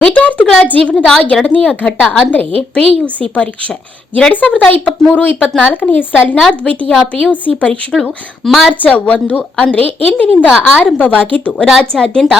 ವಿದ್ಯಾರ್ಥಿಗಳ ಜೀವನದ ಎರಡನೆಯ ಘಟ್ಟ ಅಂದರೆ ಪಿಯುಸಿ ಪರೀಕ್ಷೆ. ಎರಡ್ ಸಾವಿರದ ಇಪ್ಪತ್ಮೂರು, ಇಪ್ಪತ್ನಾಲ್ಕನೇ ಸಾಲಿನ ದ್ವಿತೀಯ ಪಿಯುಸಿ ಪರೀಕ್ಷೆಗಳು ಮಾರ್ಚ್ ಒಂದು ಅಂದರೆ ಇಂದಿನಿಂದ ಆರಂಭವಾಗಿದ್ದು, ರಾಜ್ಯಾದ್ಯಂತ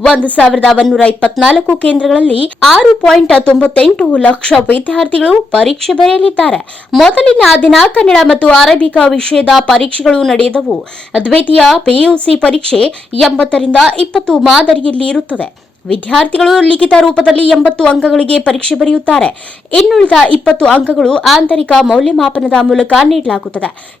ಒಂದು ಸಾವಿರದ ಒಂದೂರ ಇಪ್ಪತ್ನಾಲ್ಕು ಕೇಂದ್ರಗಳಲ್ಲಿ ಆರು ಪಾಯಿಂಟ್ ತೊಂಬತ್ತೆಂಟು ಲಕ್ಷ ವಿದ್ಯಾರ್ಥಿಗಳು ಪರೀಕ್ಷೆ ಬರೆಯಲಿದ್ದಾರೆ. ಮೊದಲಿನ ದಿನ ಕನ್ನಡ ಮತ್ತು ಅರೇಬಿಕ ವಿಷಯದ ಪರೀಕ್ಷೆಗಳು ನಡೆಯದವು ದ್ವಿತೀಯ ಪಿಯುಸಿ ಪರೀಕ್ಷೆ ಎಂಬತ್ತರಿಂದ ಇಪ್ಪತ್ತು ಮಾದರಿಯಲ್ಲಿ ಇರುತ್ತದೆ. ವಿದ್ಯಾರ್ಥಿಗಳು ಲಿಖಿತ ರೂಪದಲ್ಲಿ ಎಂಬತ್ತು ಅಂಕಗಳಿಗೆ ಪರೀಕ್ಷೆ ಬರೆಯುತ್ತಾರೆ. ಇನ್ನುಳಿದ ಇಪ್ಪತ್ತು ಅಂಕಗಳು ಆಂತರಿಕ ಮೌಲ್ಯಮಾಪನದ ಮೂಲಕ ನೀಡಲಾಗುತ್ತದೆ.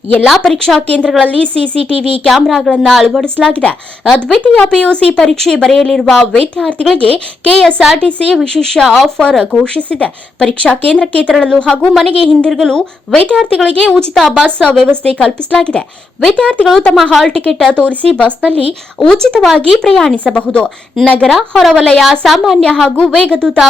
ಎಲ್ಲಾ ಪರೀಕ್ಷಾ ಕೇಂದ್ರಗಳಲ್ಲಿ ಸಿಸಿಟಿವಿ ಕ್ಯಾಮೆರಾಗಳನ್ನು ಅಳವಡಿಸಲಾಗಿದೆ. ದ್ವಿತೀಯ ಪಿಯುಸಿ ಪರೀಕ್ಷೆ ಬರೆಯಲಿರುವ ವಿದ್ಯಾರ್ಥಿಗಳಿಗೆ ಕೆಎಸ್ಆರ್ಟಿಸಿ ವಿಶೇಷ ಆಫರ್ ಘೋಷಿಸಿದೆ. ಪರೀಕ್ಷಾ ಕೇಂದ್ರಕ್ಕೆ ತೆರಳಲು ಹಾಗೂ ಮನೆಗೆ ಹಿಂದಿರುಗಲು ವಿದ್ಯಾರ್ಥಿಗಳಿಗೆ ಉಚಿತ ಬಸ್ ವ್ಯವಸ್ಥೆ ಕಲ್ಪಿಸಲಾಗಿದೆ. ವಿದ್ಯಾರ್ಥಿಗಳು ತಮ್ಮ ಹಾಲ್ ಟಿಕೆಟ್ ತೋರಿಸಿ ಬಸ್ನಲ್ಲಿ ಉಚಿತವಾಗಿ ಪ್ರಯಾಣಿಸಬಹುದು. ನಗರ ಹೊರವಲಯ ಸಾಮಾನ್ಯ ಹಾಗೂ ವೇಗದೂತ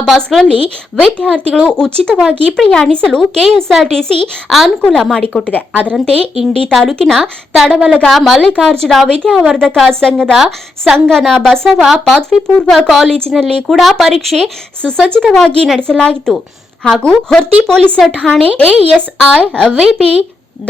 ಬಸ್ಗಳಲ್ಲಿ ವಿದ್ಯಾರ್ಥಿಗಳು ಉಚಿತವಾಗಿ ಪ್ರಯಾಣಿಸಲು ಕೆಎಸ್ಆರ್ಟಿಸಿ ಅನುಕೂಲ ಮಾಡಿಕೊಟ್ಟಿದೆ. ಅದರಂತೆ ಇಂಡಿ ತಾಲೂಕಿನ ತಡವಲಗ ಮಲ್ಲಿಕಾರ್ಜುನ ವಿದ್ಯಾವರ್ಧಕ ಸಂಘದ ಸಂಘನ ಬಸವ ಪದವಿ ಪೂರ್ವ ಕಾಲೇಜಿನಲ್ಲಿ ಕೂಡ ಪರೀಕ್ಷೆ ಸುಸಜ್ಜಿತವಾಗಿ ನಡೆಸಲಾಯಿತು ಹಾಗೂ ಹೊರ್ತಿ ಪೊಲೀಸ್ ಠಾಣೆ ಎಎಸ್ಐ ವಿಪಿ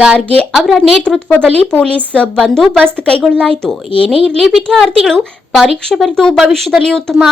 ಗಾರ್ಗೆ ಅವರ ನೇತೃತ್ವದಲ್ಲಿ ಪೊಲೀಸ್ ಬಂದೋಬಸ್ತ್ ಕೈಗೊಳ್ಳಲಾಯಿತು. ಏನೇ ಇರಲಿ ವಿದ್ಯಾರ್ಥಿಗಳು ಪರೀಕ್ಷೆ ಬರೆದು ಭವಿಷ್ಯದಲ್ಲಿ ಉತ್ತಮ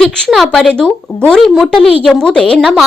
ಶಿಕ್ಷಣ ಪಡೆದು ಗುರಿ ಮುಟ್ಟಲಿ ಎಂಬುದೇ ನಮ್ಮ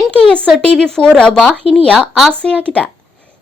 ಎನ್ಕೆಎಸ್ ಟಿವಿ ಫೋರ್ ವಾಹಿನಿಯ ಆಸೆಯಾಗಿದೆ.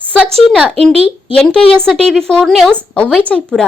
Sachin Indi NKS TV four news, Vijayapura.